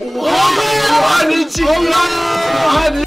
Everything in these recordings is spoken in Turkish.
Çık Hadi.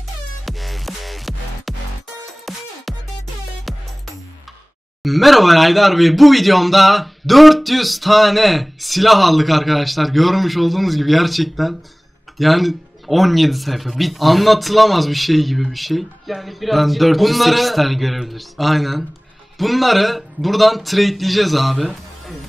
Merhaba Aydar Bey. Bu videomda 400 tane silah aldık arkadaşlar. Görmüş olduğunuz gibi gerçekten. Yani 17 sayfa bit. anlatılamaz bir şey gibi bir şey. Yani birazcık 408 Bunları- tane görebilirsin. Aynen. Bunları buradan tradeleyeceğiz abi.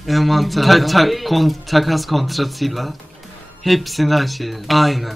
Ta- Envanterden. ta- kon- takas kontratıyla hepsini aşacağız. Aynen.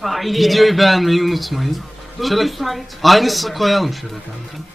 Haydi. Videoyu beğenmeyi unutmayın. 400 şöyle çıktı. Aynısı koyalım şöyle kanka.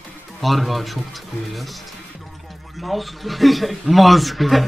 Harbi abi çok tıklayacağız. Mouse kullanacak. Mouse kullanıyor.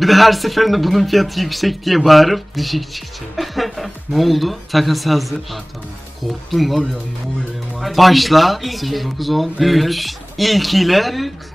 Bir de her seferinde bunun fiyatı yüksek diye bağırıp düşük çıkacak. Ne oldu? Takas hazır. Ha tamam. Korktum la bir an ne oluyor. Hadi Başla. ilk- ilk- 8, 9, 10. 3. Evet. İlkiyle ilk-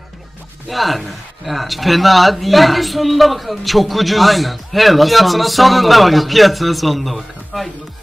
Yani. Yani. fena değil. Bence sonunda bakalım. Çok ucuz. Aynen. He la Fiyatına son- sonunda sonunda bakalım. bakın. Fiyatına sonunda bakın. Haydi bakalım.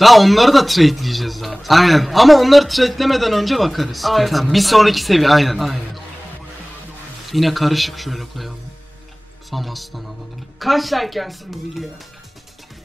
Daha onları da tradeleyeceğiz zaten. Aynen. Ama onları tradelemeden önce bakarız. Aynen. Tamam. Bir sonraki seviye aynen. Aynen. Yine karışık şöyle koyalım. Famas'tan alalım. Kaç like gelsin bu videoya?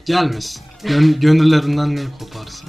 Gelmesin. Gön- gönüllerinden ne koparsa.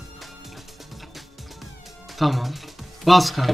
Tamam. Bas kanka.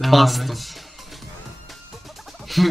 Devam Bastım. et.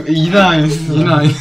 Yine aynısı. Yine aynı.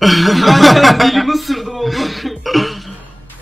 Ben dilimi ısırdım oğlum.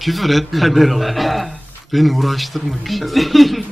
Küfür etme. Kader olarak. Beni uğraştırma bir şey.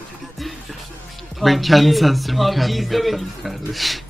Ben kendi sensörümü PUBG kendim izlemedim. yaparım kardeş.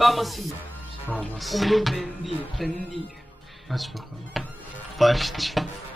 Ben basayım. Bas. Olur benim değil. Senin değil. Aç bakalım. Baş.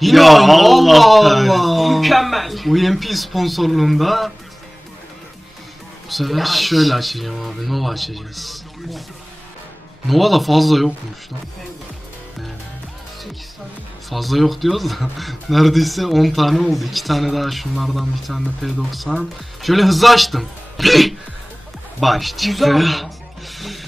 Yine Ya aynı. Allah Allah Allah. Mükemmel. UMP sponsorluğunda bu sefer şöyle açacağım abi. Nova açacağız. Nova da fazla yokmuş lan. 8 tane. Fazla yok diyoruz da neredeyse 10 tane oldu. 2 tane daha şunlardan bir tane de P90. Şöyle hızlı açtım. Baş.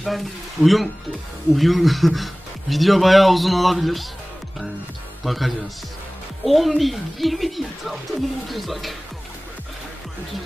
Ben Uyum uyum video bayağı uzun olabilir. Aynen. Bakacağız. 10 değil, 20 değil. Tam tamına 30 like.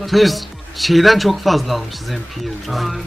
30 like. Şeyden çok fazla almışız MP'yi. Aynen. Aynen.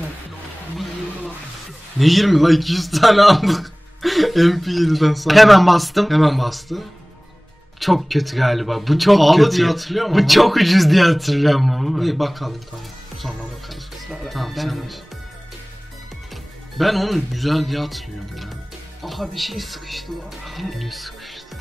Bir 20 var. Ne 20 la 200 tane aldık. MP7'den sonra. Hemen bastım. Hemen bastı. Çok kötü galiba. Bu çok Pahalı kötü. diye hatırlıyorum ama. Bu çok ucuz diye hatırlıyorum ama. İyi bakalım tamam. Sonra bakarız. Tamam ben sen de. Ben onu güzel diye hatırlıyorum ya. Aha bir şey sıkıştı lan. Ne sıkıştı.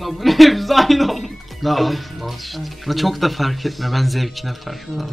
Lan bu ne hepsi aynı oldu. La al, al işte. Ama çok da fark etme ben zevkine fark etmem.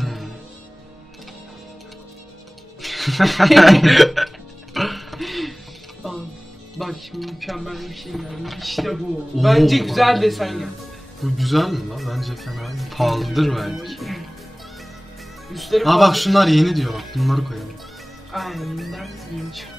Aa, Bak şimdi mükemmel bir şey geldi. İşte bu. Oo, Bence güzel vay desen ya. Bu güzel mi lan? Bence fena değil. Pahalıdır belki. Üstleri Ha bak şunlar yeni diyor bak. Bunları koyalım. Aynen bunlar yeni çıktı.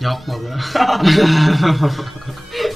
Yapma be.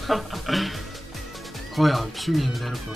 koy abi tüm yenileri koy.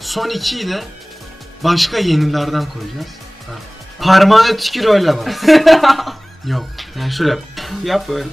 Son ikiyi de başka yenilerden koyacağız. Ha. Parmağına tükür öyle bas. Yok. Yani şöyle yap. öyle.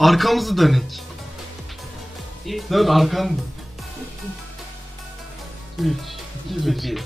Arkamızı dönek. İyi. Dön arkanı dön. 3, 2, 1.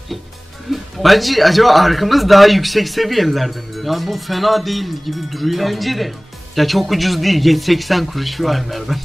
Bence acaba arkamız daha yüksek seviyelerden mi? Ya bu fena değil gibi duruyor. Bence de. Ya çok ucuz değil. 80 kuruş var nereden?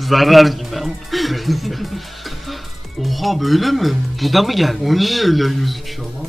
Zarar yine ama. Neyse. Oha böyle mi? Bu da mı geldi? O niye öyle gözüküyor lan?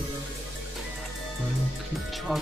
Çarp.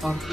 Çarpı.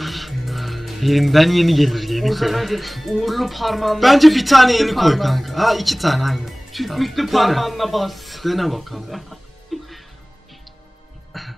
Yeninden yeni gelir yeni O zaman koy. hadi uğurlu parmağınla. Bence bir tane yeni koy Parmağın. kanka. Ha iki tane aynı. Tükmüklü Dene. parmağınla bas. Dene bakalım.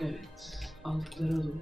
Evet. Altlara doğru.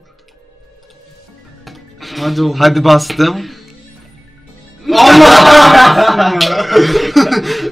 Hadi oğlum. Hadi bastım. Allah!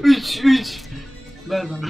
3 3. Ver ben.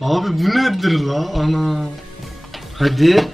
Abi bu nedir la? Ana. Hadi.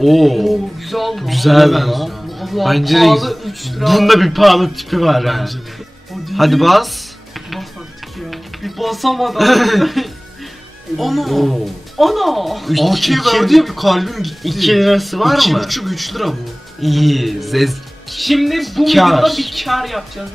Oo. Oo güzel lan. Güzel lan. Vallahi Bence de pahalı 3 lira. Bunda bir pahalı tipi var ha. Bence de. Hadi bas. Bas artık ya. Bir basamadım. Ana. Oo. Ana. Üç- AK iki- verdi ya bir kalbim gitti. 2 lirası var İki mı? buçuk üç lira bu. İyi. Zez. Şimdi bu Kar. videoda bir kar yapacağız.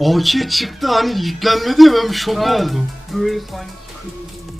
AK çıktı hani yüklenmedi ya ben bir şok Ha. oldum. Böyle sanki kırıldı.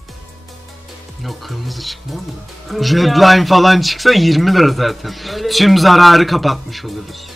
Yok kırmızı çıkmaz mı? Kırmızı ya, Redline falan çıksa 20 lira zaten. öyle- Tüm zararı kapatmış oluruz.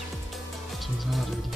Sana öyle.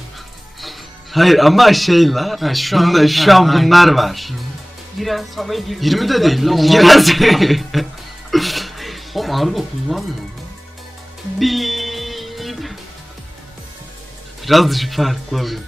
Hayır ama şey la. Ha, şu an- bunda, şu ha, an aynen. bunlar var. Giren sana girdi. 20 de değil lan. Onlar... Biraz Oğlum argo kullanmıyor? Bip. Biraz dışı farklı oluyor.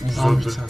Bir Uzadı. ya.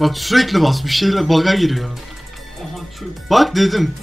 Bak sürekli bas bir şeyle baga giriyor. Aha çöp. Bak dedim.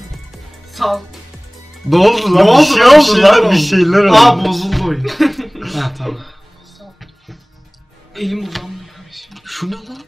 Sal. Ne oldu lan? Ne bir oldu şey lan? Bir oldu şeyler lan. Bir oldu. şeyler oldu. Aa bozuldu oyun. ha tamam. Sal. Elim uzanmıyor şimdi. Şu ne lan?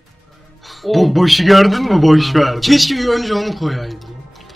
Bu boşu gördün mü? Boş verdi. Keşke bir önce onu koyaydı.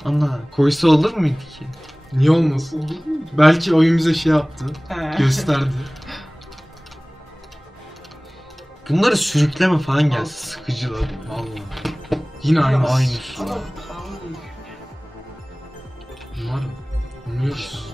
Ana. Koysa olur muydu ki? Niye olmasın? Belki oyun bize şey yaptı. Gösterdi. Bunları sürükleme falan gelse sıkıcı lan. Vallahi. Yine aynı. Aynı. Umarım. Umuyoruz.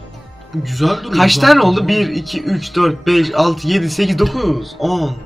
Bu güzel duruyor. Kaç zaten. tane oldu? 1, 2, 3, 4, 5, 6, 7, 8, 9, 10,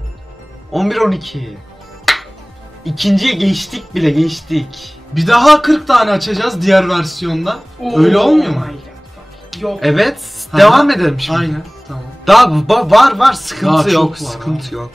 11, 12. İkinciye geçtik bile geçtik. Bir daha 40 tane açacağız diğer versiyonda. Oo, Öyle olmuyor mu? my God. Yok. Evet, Hı devam edelim şimdi. Aynen. Tamam. Daha ba- var var sıkıntı Daha çok yok, var sıkıntı yok.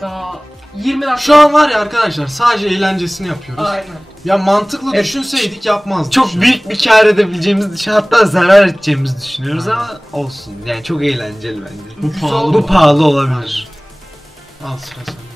Daha 20 dakika. Şu an var ya arkadaşlar sadece eğlencesini yapıyoruz. Aynen. Ya mantıklı Evet. düşünseydik yapmazdık. Çok şu an. büyük bir kar edebileceğimizi düşün, hatta zarar edeceğimizi düşünüyoruz Aynen. ama olsun. Yani çok eğlenceli bence. Bu pahalı. Bu pahalı olabilir. Al sıra sende.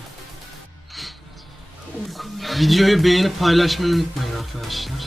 Videoyu beğenip paylaşmayı unutmayın arkadaşlar.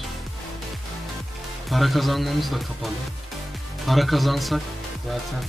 Para kazanmamız da kapalı. Para kazansak zaten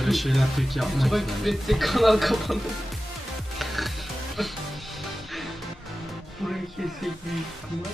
böyle şeyler pek yapmayız. YouTube'a yani. küfretsek kanal kapanır. Burayı kessek büyük ihtimal.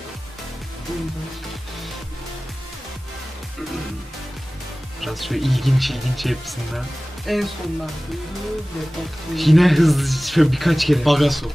Biraz şöyle ilginç ilginç hepsinden. En sonlar duydu ve baktım. Yine hızlı şöyle birkaç kere. Baga sok.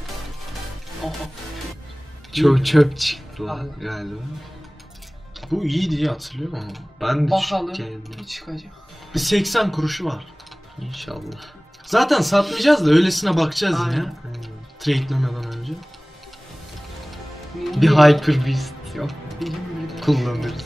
Aha. Çok çöp çıktı lan galiba. Bu iyi diye hatırlıyorum ama. Ben de Bakalım ne çıkacak. Bir 80 kuruşu var. inşallah. Zaten satmayacağız da öylesine bakacağız yine. Aynen. Trade'lemeden önce. Bir Hyper Beast yok. Benim birden. Kullanırız.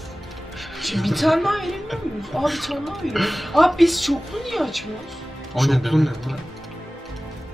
Şimdi bir tane daha veremiyor muyuz? Aa bir tane daha veriyor. Abi biz çoklu niye açmıyoruz? O ne Çoklu demek? ne lan?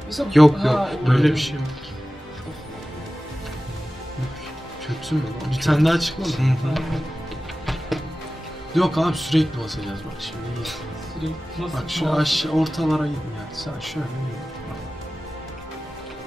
Mesela, Yok, Ha, yok, o- Böyle bir şey yok. Kötü mü? Bir tane daha çıkmadı. Hı. Yok abi sürekli basacağız bak şimdi iyi. Sürekli nasıl Bak şu aşağı ortalara gidin yani. Sen şöyle gidin.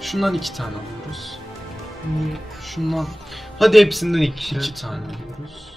Şundan iki tane alıyoruz. Niye? Şundan Hadi hepsinden iki. iki tane alıyoruz.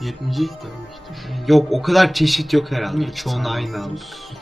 Yetmeyecek de büyük ihtimalle. Yok o kadar çeşit yok herhalde. İki Çoğunu tane aynı alıyoruz.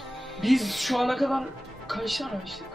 Biz şu ana kadar kaç tane açtık?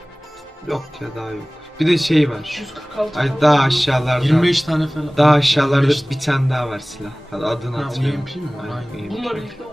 Yok ya daha yok. Bir de şey var. 246 Ay daha aşağılarda. 25 tane falan. Daha aşağılarda 25 bir tane daha var silah. Hadi adını Ha, hatırlıyorum. UMP mi var? Aynen. UMP. Bunlar birlikte?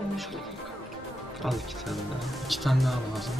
Al iki tane daha. İki tane daha lazım.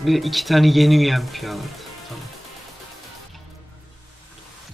Bir de iki tane yeni UMP al. Tamam.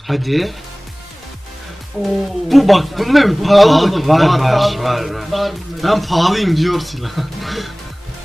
Hadi. Oo. Bu bak bunda bir pahalılık pahalı, var var var, var var, var. Ben pahalıyım diyor silah.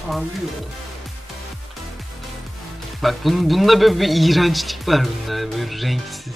Ağlıyor. Bak bunun bunda böyle bir iğrençlik var bunda böyle renksiz.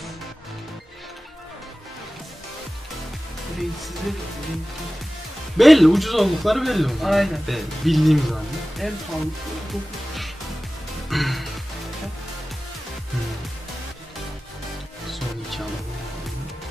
Renksiz de renksiz. belli ucuz oldukları belli onlar. Aynen. Be. Bildiğimiz halde. En pahalı. Dokuz. Son iki alalım.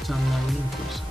Bir tane daha alayım mı koysak?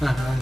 Ha ha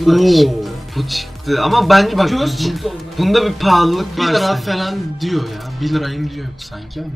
Bu da Oo, çıktı. bu çıktı ama bence bak Göz bu- çıktı ondan. bunda bir pahalılık 1 var. lira sanki. falan diyor ya. 1 lirayım diyor sanki ama.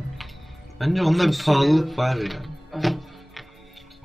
Bence onda bir pahalılık var ya.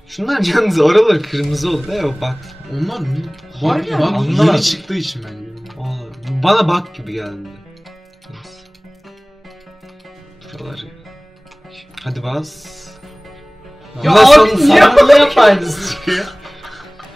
Şunlar yalnız oraları kırmızı oldu ya o bak. Onlar mı? Var Bak, ya, bak onlar- yeni çıktığı için ben diyorum. Bana bak gibi geldi. Neyse. Buraları. Hadi bas. Ya Bundan abi sonra niye sana- böyle yapaydınız?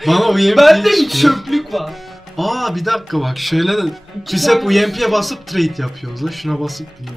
Bana UMP Bende bir çıkıyor. çöplük var. Aa bir dakika bak şöyle de İki biz tane- hep UMP'ye basıp trade yapıyoruz la şuna basıp değil.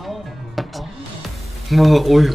Aa, aa. Ama oy,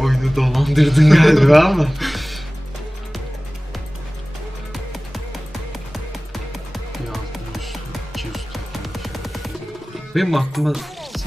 oyunu dolandırdın galiba ama. Bir altı, yüz, iki yüz tane. Benim aklıma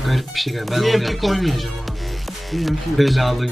garip bir şey geldi. Ben onu UMP yapacağım. koymayacağım abi. UMP yok. Belalı bir.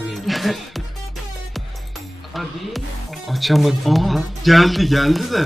Hadi. Açamadım. Aha geldi geldi de.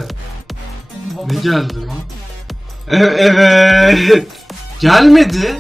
Ne geldi lan? Evet. Gelmedi.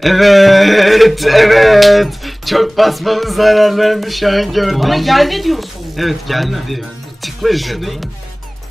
Evet. Evet. Çok basmanın zararlarını şu an gördüm. Bana geldi diyorsun. Evet geldi. Aynen. Tıkla Şu üzerine. değil mi?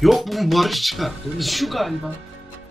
Yok bu barış çıkar. değil mi? Şu galiba.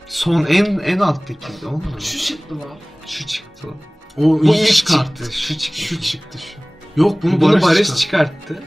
Son en en alttaki de o mu? Şu çıktı lan. Şu çıktı. lan. O Bu ilk çıkarttı. çıktı. Şu çıktı. Şu çıktı şu. Yok bunu, Bunu barış, Barış çıkar. çıkarttı.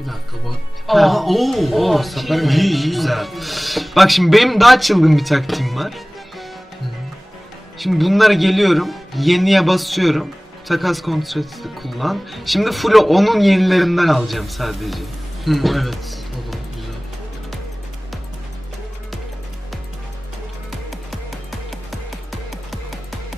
Bir dakika bak. Aa. Oo. Oo, Aa, saparım şey- iyi, iyi. güzel. Bak şimdi benim daha çılgın bir taktiğim var. Şimdi bunlara geliyorum. Yeniye basıyorum. Takas kontratı kullan. Şimdi full onun yenilerinden alacağım sadece. Hı, evet. O da güzel.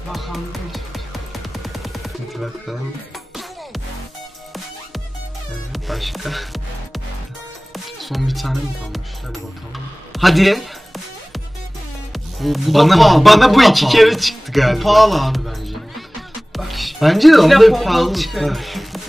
Bakalım. Hadi bakalım. Başka. Son bir tane mi kalmış? Hadi bakalım. Hadi. Bu, bu bana da pahalı. bana bu da iki pahalı. kere çıktı Bu galiba. pahalı abi bence. Bak şimdi. Bence de onda pahalı. çıkıyor.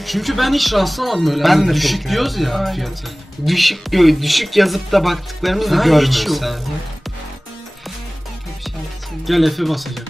Çünkü ben hiç rastlamadım öyle. Ben Hani de düşük çok diyoruz ya Aynen. fiyatı. Düşük düşük yazıp da baktıklarımız da Ha, hiç görmüyoruz. yok. Gel F'e basacak.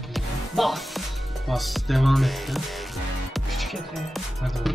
Bas. Bas. Devam et de. Küçük Efe. Hadi bakalım.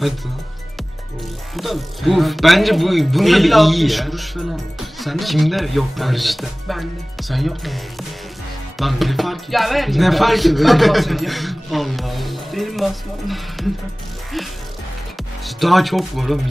Hadi lan. Bu da Bu fena. bence bu bunun da 50 bir iyi 60 ya. kuruş falan. Sen de Kimde? Yok Bende. Barış'ta. Ben de. Sen yapma. Lan ne fark? Ya ver. Ne fark ediyor? Ben basacağım. Allah Allah. Benim basmam. Daha çok var oğlum.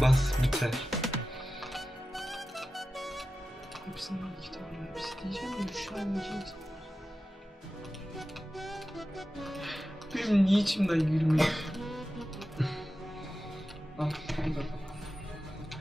Bas biter. Hepsinden iki tane hepsi diyeceğim de şu an yiyeceğim. Benim niye içimden gülmüyor?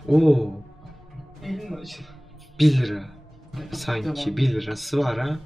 Oo. Elim acı. 1 lira. Sanki Devam. 1 lirası var ha.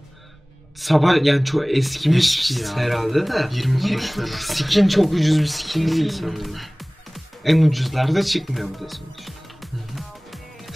Sabah yani çok eskimiş Eski ya. herhalde de. 20 Yirmi kuruş falan. Skin çok ucuz bir skin değil sanırım. En ucuzlarda çıkmıyor bu da sonuçta.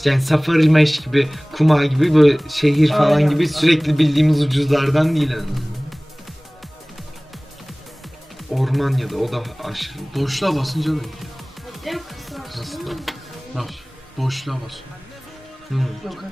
Yani Safari Mesh gibi, Kuma gibi böyle şehir falan Aynen, gibi sürekli bildiğimiz ucuzlardan değil yani. Orman ya da o da aşırı. Boşluğa basınca da gidiyor. Olsun. Bak. Boşluğa bas. Hı. Yok.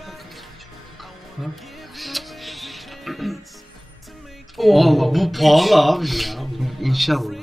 Allah bu pahalı abi ya. bu. İnşallah.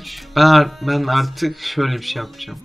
3. Ben, ar- ben artık şöyle bir şey yapacağım.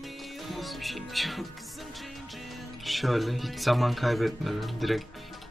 Nasıl bir şeymiş o? Şöyle hiç zaman kaybetmeden direkt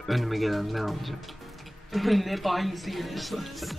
önüme gelenden alacağım. Hep aynısı geliyor zaten.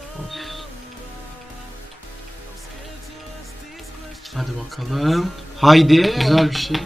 Hadi bakalım. Haydi. Güzel bir şey.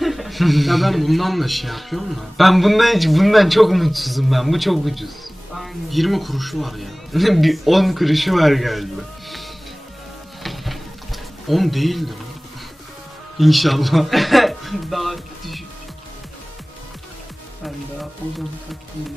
ya ben bundan da şey yapıyorum da. Ben bundan hiç bundan çok mutsuzum ben. Bu çok ucuz. Aynen. 20 kuruşu var ya. bir 10 kuruşu var galiba. 10 değildir mi? İnşallah. daha düşük. Ben daha o zaman takdim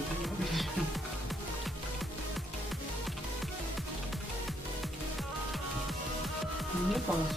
Niye basmıyor?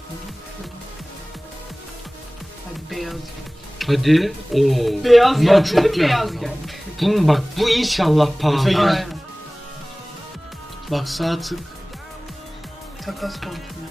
Hadi beyaz. Hadi. Oo. Beyaz Bunlar geldi. çok geldi beyaz geldi. Bunun bak bu inşallah pahalı. Efe. Aynen. Bak sağ tık. Takas kontrolü.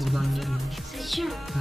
Buradan geliyor. Seçiyorum. Hı.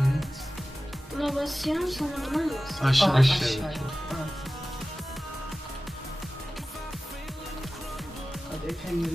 Buna basıyorum sonra buna mı basıyorum? Aşağı. Aa, aşağı. aşağı. Ha.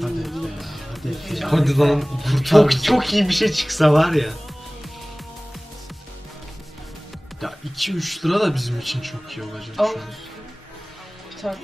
Hadi. Hadi lan. Çok çok iyi bir şey çıksa var ya. Ya 2-3 lira da bizim için çok iyi olacak şu an. Bir tane.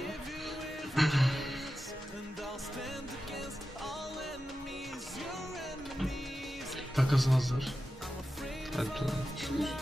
Takas hazır. Hadi.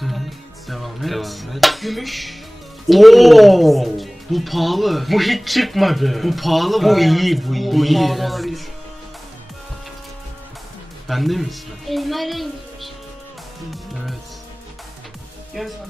Hı hı. Devam et. Devam et. Gümüş. Oo. Bu pahalı. Bu hiç çıkmadı. Bu pahalı Bu mı? iyi, bu iyi. Bu iyi, pahalı olabilir. Bende mi sıra? Elma rengiymiş. Evet. Gel sen.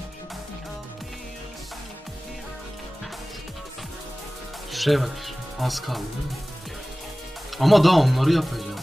Şuraya bak. Az kaldı değil mi? Ama daha onları yapacağız.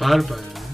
Var bayağı.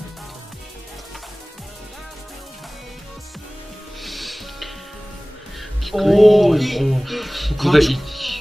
Oo, ilk, ilk. Bu Bu da kaç? ilk.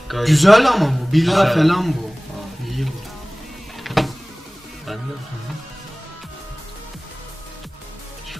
Gayet. Güzel ama bu. 1 lira Güzel. falan bu. Ben de.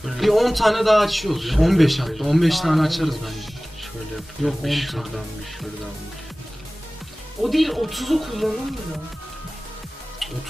Şöyle Bir 10 tane daha açıyoruz ya. 15 hatta. 15 tane açarız bence. şöyle. Yok, bir on şuradan bir şuradan bir. O değil 30'u kullanılmıyor.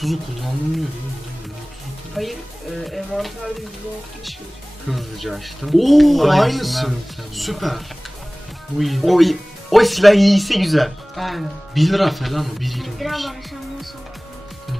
30'u kullanılmıyor değil mi? 30'u kullan- Hayır e, envanterde %60 gözüküyor. Hızlıca açtım. Oo aynısı. Süper. Bu iyi. O o silah iyiyse güzel. Aynen. 1 lira falan o. 1.25. Biraz barışandan sonra. Hı.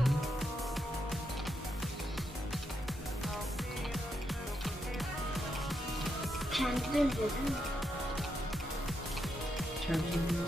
Kendi bize değil mi? Kendini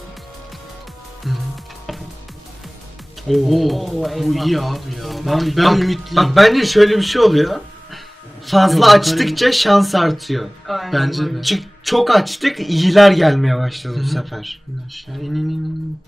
Hı hı. Oo. Oo, Oo, bu eyvah. iyi abi ya. Ben, ben Bak- ümitliyim. Bak bence şöyle bir şey oluyor. Fazla Yok, açtıkça şans artıyor. Aynen Bence de. Çünkü çok açtık iyiler gelmeye başladı bu hı. sefer. İn aşağı, in in in, in.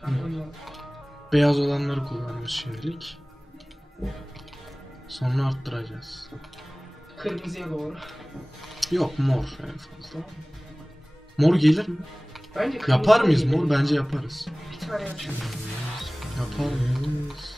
Tamam. Beyaz olanları kullanıyoruz şimdilik. Sonra arttıracağız. Kırmızıya doğru. Yok mor en fazla. Mor gelir mi? Bence kırmızı Yapar mıyız değil. mor? Bence yaparız. Bir tane yapacağım. Yapar mıyız?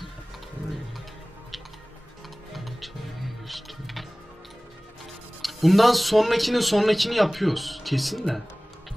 Bundan sonrakini sonrakini yapıyoruz. Kesin de.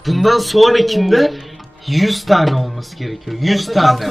Bundan sonrakinde 100 tane olması gerekiyor. 100 Portakal tane.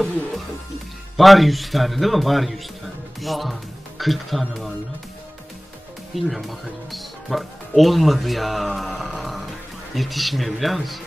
Var 100 tane değil mi? Var 100 tane. 100 Aa. tane. 40 tane var lan. Bilmiyorum bakacağız. Bak olmadı ya. Yetişmiyor biliyor musun?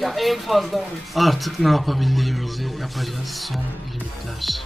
Ya en fazla 10. Artık ne yapabildiğimizi yapacağız. Son limitler.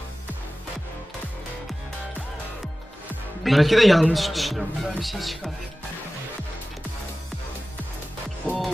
Belki de yanlış düşünüyorum. Güzel bir şey çıkar. Oo.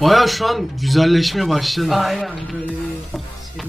Baya şu an güzelleşmeye başladı. Aynen böyle bir seri.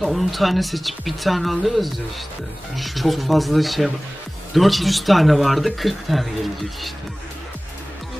Ta 10 tane seçip bir tane alıyoruz ya işte. Şu Çok son- fazla şey var. 400 tane vardı 40 tane gelecek işte.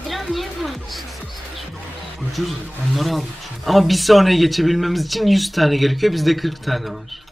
Ediran niye mühendisini seçiyor? Ucuz. Onları aldık çünkü. Ama bir sonraya geçebilmemiz için 100 tane gerekiyor. Bizde 40 tane var.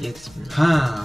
Yetmiyor. Ha.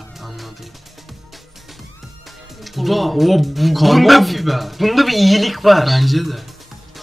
Bu da O bu, karbon bunda, fiber. bunda bir iyilik var. Bence de.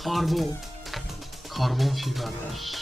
Karbon. Karbon fiberler.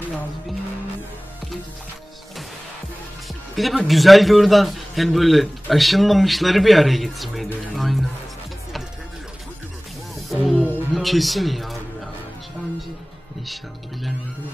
Biraz bir... Bir de böyle güzel görünen hani böyle aşınmamışları bir araya getirmeye dönüyor. Aynen. Oo, bu kesin iyi abi. İnşallah. Bilemiyorum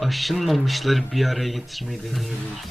ama. Aşınmamışları bir araya getirmeyi deneyebiliriz.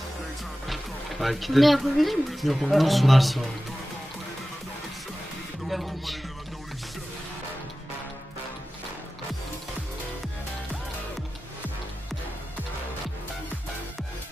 Belki de yapabilir mi? Yok onlar Ha, sonra. onlar sonra. Level 2.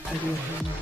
Hadi bakalım.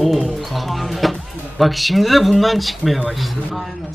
Oo, fiber. Bak şimdi de bundan çıkmaya başladı. Aynen.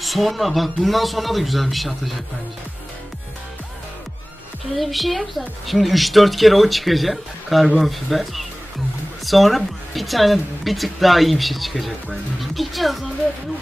Sonra bak bundan sonra da güzel bir şey atacak bence. Öyle bir şey yok zaten. Şimdi 3-4 kere o çıkacak. Karbon fiber. Sonra bir tane bir tık daha iyi bir şey çıkacak bence. Gittikçe azalıyor değil mi?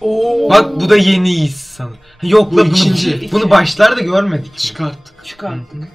Oo. Bak bu da yeni iyisi sanırım. Yok Bu la bunu, ikinci. bunu başlarda görmedik. mi? Çıkarttık. Çıkarttık.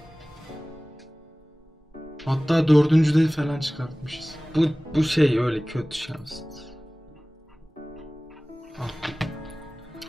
Hatta dördüncüde falan çıkartmışız. Bu bu şey öyle kötü şans.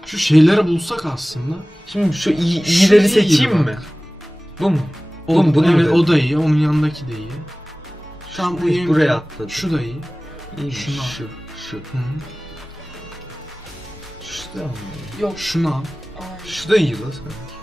Şu şeyleri bulsak aslında. Şimdi şu iyi, Şu iyileri iyi seçeyim gibi mi? bak. Bu mu? Oğlum bunu evet mu o da iyi. Onun yanındaki de iyi. Tam bu iyi. buraya atladı. Şu da iyi. İyi Şunu al. şu. Şu. Hı -hı. Şu da mı? Yok. Şunu al. Aynen. Şu da iyi la sanki.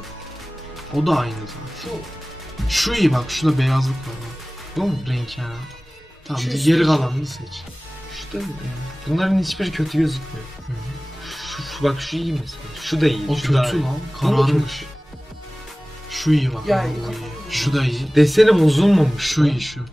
O da aynı zaten. Şu. Şu iyi bak. Şurada beyazlık var. bak. Bu mu? Renk yani. Tamam Şu geri üstteki. kalanını seç. Şu da iyi. Bunların hiçbiri kötü gözükmüyor. Hı -hı. Şu, şu bak şu iyi mesela. Şu da iyi. O şu kötü daha iyi. lan. Kararmış. Şu iyi bak. Bu iyi. Şu da iyi. Deseni bozulmamış. Şu lan. iyi şu.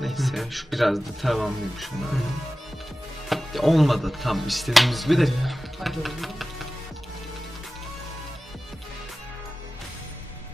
Neyse ya, şu biraz da tamamlayayım şunları. Hı. Ya Olmadı tam istediğimiz gibi de. Hadi oğlum.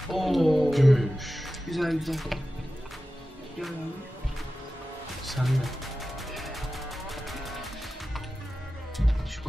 Oo. Gümüş. Güzel güzel. Gel abi. Sen de.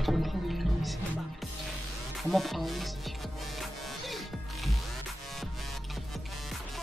Allah'ım yemesin. Ama pahalı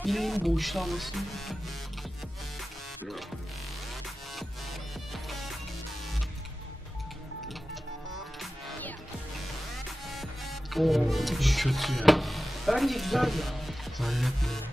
Bireyin boşlanmasını Oo, kötü ya. Bence güzel ya. Zannetmiyorum.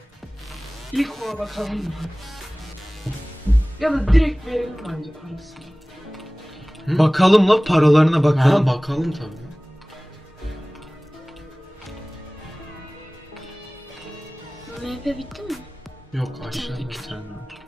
İlk ona bakalım mı? Ya da direkt verelim bence parasını. Hı? Bakalım la paralarına bakalım. Ha, bakalım tabii. MP bitti mi? Yok aşağıda. İki tane var.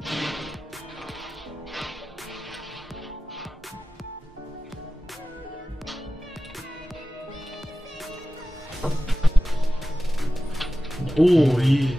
Oo iyi.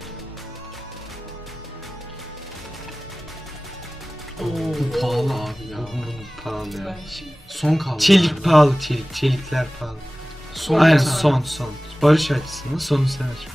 Çelik pahalı çelik. Çelikler pahalı. Son Aynen tane. son son. Barış açısından sonu sen aç.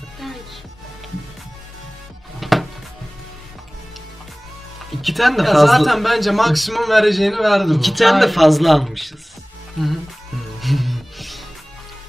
İki tane de Ya fazla. zaten bence maksimum vereceğini verdi bu. iki tane de Aynen. fazla almışız. Hı hı.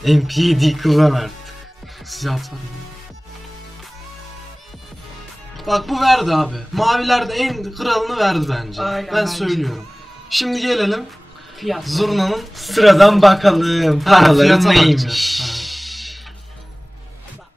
MP7 kullan artık. Size atarım. Bak bu verdi abi. Mavilerde en kralını verdi bence. Aynen, ben bence. söylüyorum. Şimdi gelelim fiyat. Zurna'nın Sıradan bakalım paraları fiyata neymiş. bakacağız.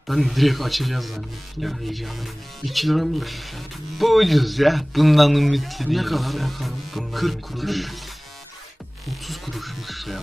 ben direkt açacağız zannettim. Ya heyecanım. 2 lira mı vermiş? Bu ucuz ya. Bundan ümitli Ne kadar ben. bakalım. Bundan 40 ümitli kuruş. değilim. 30 kuruşmuş ya.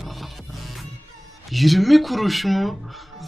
20 kuruş mu?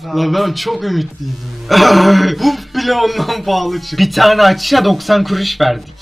Zaten. La ben çok ümitliydim ya. Bu bile ondan pahalı çıktı. Bir tane açışa 90 kuruş verdik.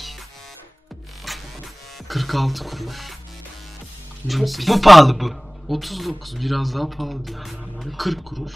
46 kuruş. 28. Bu pahalı bu. 39 biraz daha pahalı diye yani. 40 kuruş.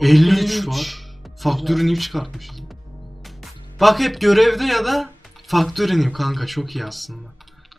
53, 53. var. Faktörü new çıkartmışız. Bak hep görevde ya da faktörü new kanka çok iyi aslında.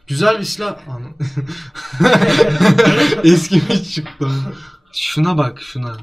Güzel bir silah. Eskimiş çıktı. ama. Şuna bak şuna.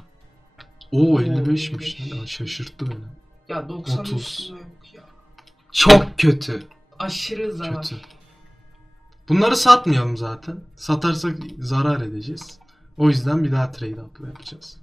Oo 55'miş. lan. Şaşırttı beni. Ya 90 30. üstünde yok ya. Çok kötü. Aşırı zarar. Kötü. Bunları satmayalım zaten. Satarsak zarar edeceğiz. O yüzden bir daha trade up yapacağız.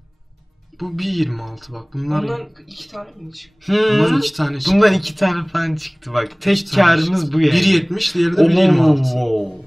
Bu 1.26 bak. Bunlar Bundan iki tane mi çıktı? bundan Hı. iki tane çıktı. Bundan iki tane falan çıktı bak. Tek karımız bu yani. 1.70 diğeri de 1.26. Oo.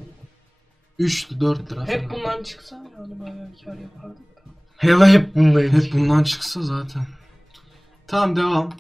3 4 lira Hep falan. bundan çıksa yani bayağı kar yapardık. Hele hep bundan. Hep bundan çıksa zaten. Tamam devam.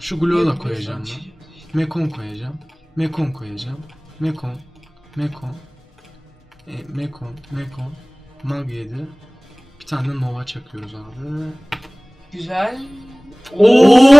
Şu Glow da koyacağım ben. Mekon koyacağım. Mekon koyacağım. Mekon. Mekon. E, Mekon. Mekon. Mag 7. Bir tane de Nova çakıyoruz abi. Güzel. Oo.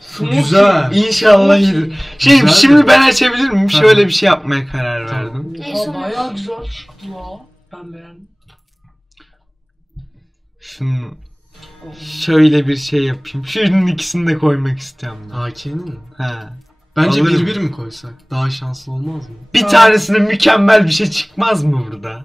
Smooth Güzel. İnşallah iyidir. Şey Güzel şimdi de. ben açabilir miyim? Tamam. Şöyle bir şey yapmaya karar Tamam. verdim. Son- bayağı güzel çıktı la. Ben beğendim. Şunu şöyle bir şey yapayım. Şunun ikisini de koymak istiyorum. AK'nin mi? Ha. Bence Alırım. 1-1 mi koysak? Daha şanslı olmaz mı? Bir tanesine mükemmel bir şey çıkmaz mı burada?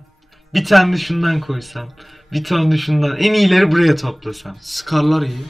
Bir tane de şundan koysam. Bir tane de şundan. En iyileri buraya toplasam. Scar'lar iyi.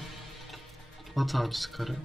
At abi Scar'ı.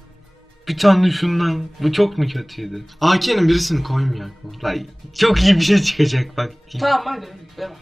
Bir tane de şundan. Bu çok mu kötüydü? AK'nin birisini koymayak mı? Lan çok iyi bir şey çıkacak bak. Tamam hadi devam.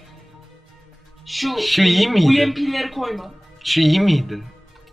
Şu, Şu iyi miydi? UMP'leri koyma. Şu iyi miydi?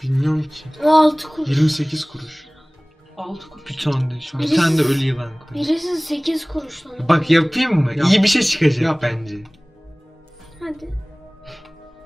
Bilmiyorum ki. O 6 kuruş. 28 kuruş. 6 kuruş. Bir tane de şu. Bir Birisi- tane de ölü yılan koy. Birisi 8 kuruş lan. Bak yapayım mı? Yap. İyi bir şey çıkacak Yap. bence. Hadi.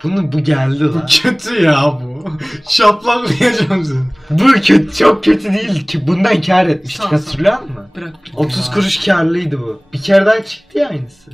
Bunu bu geldi Bu lan. kötü ya bu. Şaplaklayacağım seni. bu kötü çok kötü değil ki. Bundan kar etmiştik Tamam, hatırlıyor musun? Bırak. 30 Ya. kuruş karlıydı bu. Bir kere daha çıktı ya aynısı.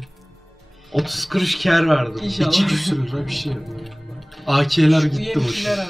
30 kuruş kar vardı. bu. İnşallah. İki küsür lira bir şey. AK'ler gitti boşuna. abi.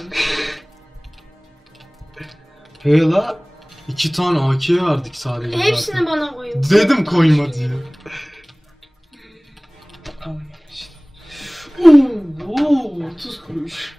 He la. İki tane AK verdik sadece Hepsini zaten. bana koyun. Dedim koyma diye. Oo, oo, 30 kuruş.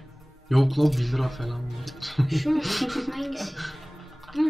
Yok la 1 lira falan var. Şu mu? Hangisi? Hı.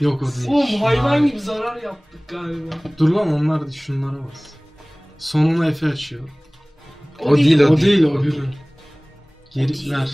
Yok o değil. Oğlum hayvan gibi zarar yaptık galiba. Dur lan onlar da şunlara bas. Sonuna Efe açıyor. O değil, O değil o biri. Geri ver.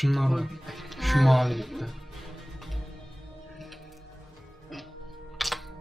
Şunlar bak. Şu mavilikte.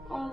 Allah.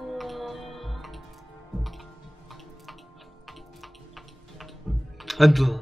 Hadi lan.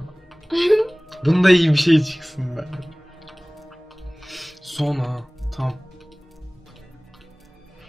Bunda iyi bir şey çıksın be. Son ha. Tam.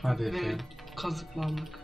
Hadi Efe. Ve kazıklandık.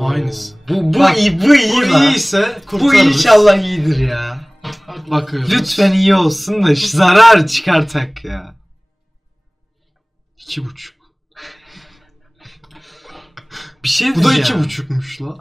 Aynısı. Bu bu Bak, iyi bu iyi Bu iyiyse Bu inşallah iyidir ya. Bakıyoruz. Lütfen iyi olsun da şu zarar çıkartak ya. İki buçuk. Bir şey Bu da iki buçukmuş la.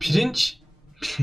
Pirinç.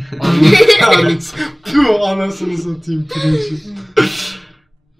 Kahretsin. Tüh anasını satayım pirinci.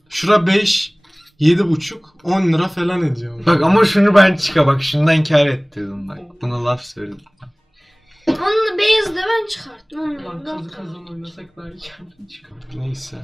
Şura 5. Yedi buçuk. 10 lira falan ediyor. Bak ama şunu ben çıka bak şundan kar ettirdim bak. Buna laf söyledim. Beyazı da ben çıkarttım. Onu Lan da kazı kazan oynasak daha iyi kendin çıkar. Neyse.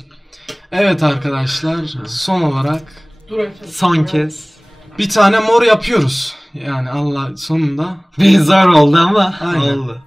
Evet arkadaşlar son olarak Dur efendim. Son kez. bir tane mor yapıyoruz. Yani Allah sonunda. Bir zor oldu ama Aynen. oldu.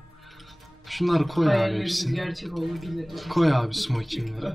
Şunları koy abi Hayallerimiz hepsini. gerçek oldu bilir. Koy abi smokingleri.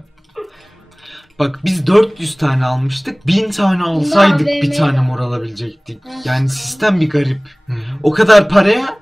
Bak biz 400 tane almıştık. 1000 tane alsaydık bir tane mor alabilecektik. Yani sistem bir garip. Hı hı. O kadar paraya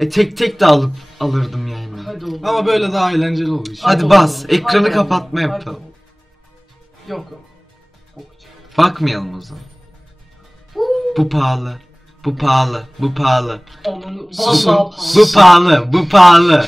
e, tek tek de alıp alırdım yani. Hadi oğlum. Ama böyle daha eğlenceli oluyor. işte. Hadi oğlum. bas, ekranı Hadi kapatma oğlum, yapalım. hadi oğlum. Yok yok. Okuyacağım. Bakmayalım o zaman. Bu pahalı. Bu pahalı. Bu pahalı. Onun Sus. vallahi Bu pahalı. Bu pahalı.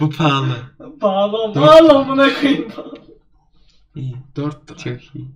Bu pahalı. Bağla bağla amına koyayım. İyi. 4 lira. Çok iyi.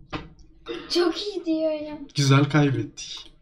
Çok iyi diyor ya. Güzel kaybettik.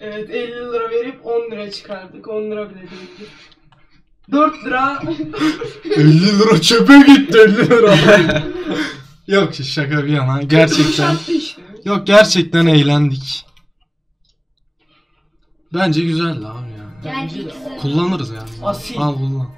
Evet 50 lira verip 10 lira çıkardık. 10 lira bile değil. 4 lira 50 lira çöpe gitti 50 lira. Yok şaka bir yana. Gerçekten. İşte. Yok gerçekten eğlendik. Bence güzeldi abi ya. Bence de. Kullanırız yani. Asil. Al kullan.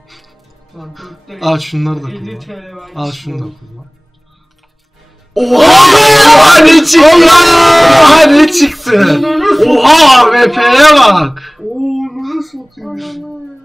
Lan 4 lira. Al şunları da 50 kullan. TL. Al şunu da kullan. Oha! Oha ne çıktı? Oha ne çıktı? Oha VP'ye bak. Oo nasıl satıyor? Ananı.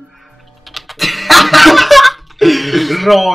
Rol.